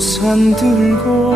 손 들고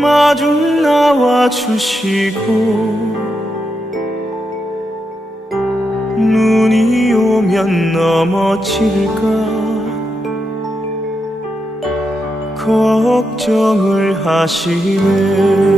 마주 나와 주시고 눈이 오면 넘어질까 걱정을 하시네.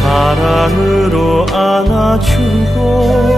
사랑으로 안아주고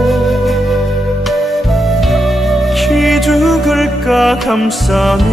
감싸며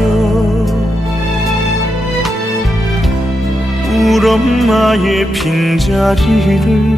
울 엄마의 빈자리를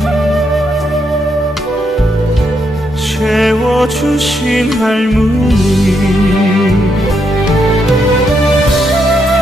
채워주신 할머니.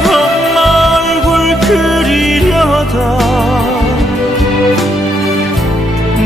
엄마 얼굴 그리려다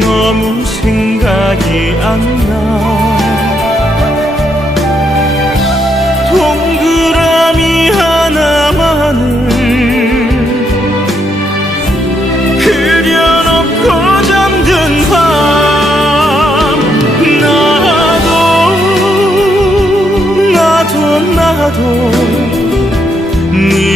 너무 생각이 안나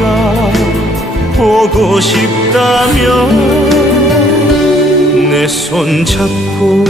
어미가 보고 싶다면 내 손 잡고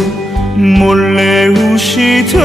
몰래 우시던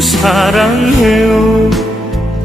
사랑해요.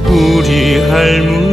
우리 할머니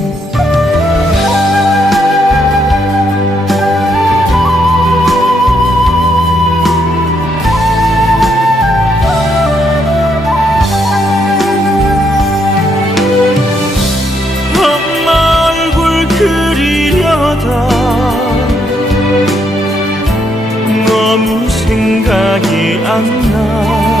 생각이 안 나.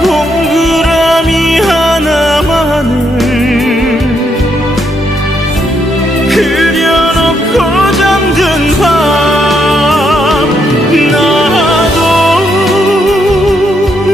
동그라미 하나만을 그려놓고 잠든 밤. 나도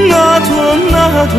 나도 나도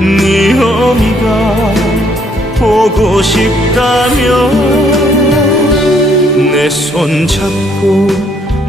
네 어미가 보고 싶다면 내 손 잡고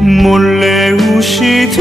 몰래 우시던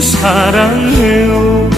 사랑해요.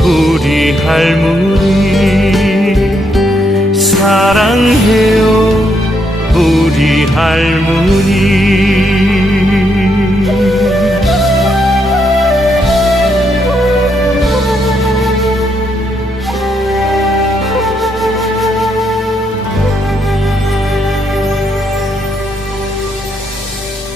우리 할머니 사랑해요. 우리 할머니